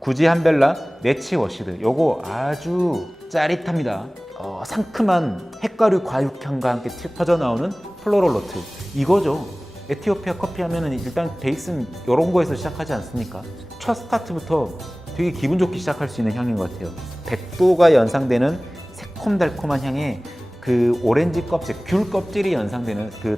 구지 한벨라 네치 워시드 요거 아주 짜릿합니다 어, 상큼한 핵과류 과육향과 함께 튀- 퍼져나오는 플로럴 노트 이거죠 에티오피아 커피 하면은 일단 베이스는 이런 거에서 시작하지 않습니까? 첫 스타트부터 되게 기분 좋게 시작할 수 있는 향인 것 같아요. 백도가 연상되는 새콤달콤한 향에 그 오렌지 껍질, 귤 껍질이 연상되는 그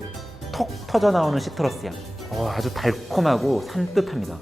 톡 터져 나오는 시트러스 향. 어, 아주 달콤하고 산뜻합니다.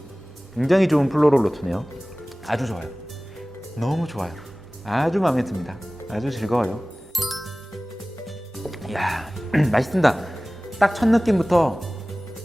굉장히 좋은 플로럴 노트네요. 아주 좋아요. 너무 좋아요. 아주 마음에 듭니다. 아주 즐거워요. 이야, 맛있습니다. 딱 첫 느낌부터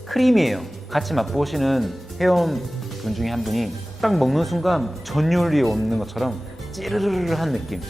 크림이에요. 같이 맛보시는 회원 분 중에 한 분이 딱 먹는 순간 전율이 없는 것처럼 찌르르르한 느낌.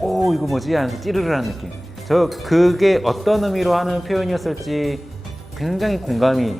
오 이거 뭐지 하면서 찌르르한 느낌. 저 그게 어떤 의미로 하는 표현이었을지 굉장히 공감이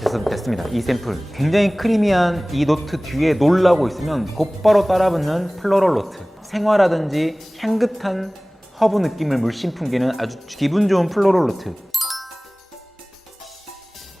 됐, 됐습니다. 이 샘플. 굉장히 크리미한 이 노트 뒤에 놀라고 있으면 곧바로 따라붙는 플로럴 노트. 생화라든지 향긋한 허브 느낌을 물씬 풍기는 아주 기분 좋은 플로럴 노트.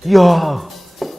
이야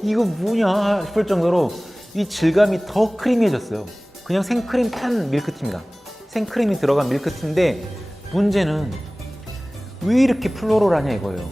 이거 뭐냐 싶을 정도로 이 질감이 더 크리미해졌어요 그냥 생크림 탄 밀크티입니다 생크림이 들어간 밀크티인데 문제는 왜 이렇게 플로럴하냐 이거예요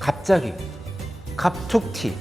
갑자기 갑툭튀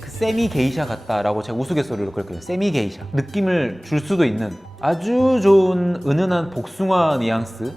그 세미 게이샤 같다라고 제가 우스갯소리로 그랬거든요. 세미 게이샤. 느낌을 줄 수도 있는 아주 좋은 은은한 복숭아 뉘앙스.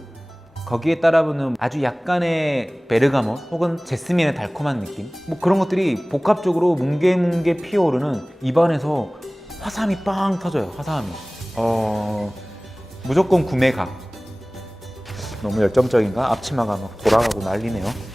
거기에 따라붙는 아주 약간의 베르가못 혹은 제스민의 달콤한 느낌. 뭐 그런 것들이 복합적으로 뭉게뭉게 피어오르는 입안에서 화사함이 빵 터져요 화사함이. 어 무조건 구매가. 너무 열정적인가? 앞치마가 막 돌아가고 난리네요